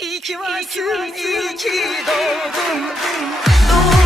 İyi ki varsın, iyi ki doğdun. Doğum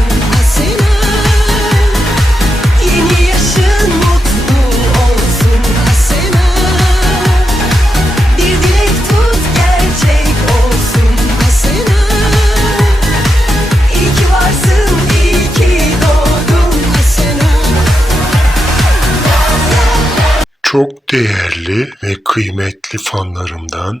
Çok değerli ve kıymetli fanlarımdan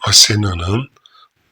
Asena'nın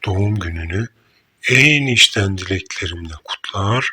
doğum gününü en içten dileklerimle kutlar,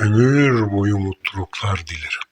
ömür boyu mutluluklar dilerim.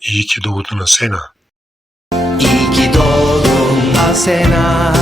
İyi ki doğdun Asena. İyi ki doğdun Asena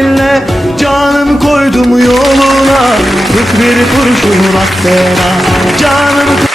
Koydum yoluna Sık bir kurşun Asena Canım